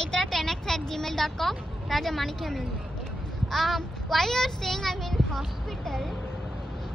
is Ten- netra10x at gmail.com. Um, why you are saying I'm in hospital?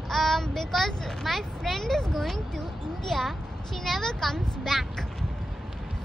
Um, because my friend is going to India. She never comes back.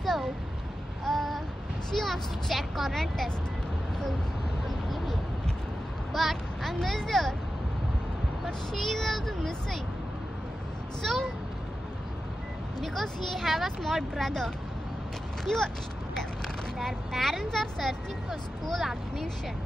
So, uh, she wants to check test. We give it. But I missed her. But she is also missing. So, because he have a small brother, he was, their parents are searching for school admission.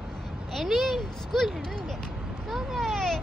Any school didn't get. So they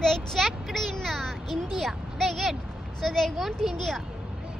they checked in uh, India. They get. So they go to India.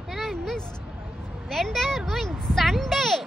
Then I missed. When they were going Sunday.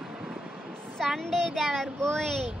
Sunday they were going.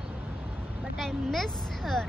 But I miss her.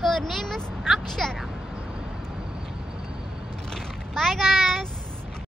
Her name is Akshara.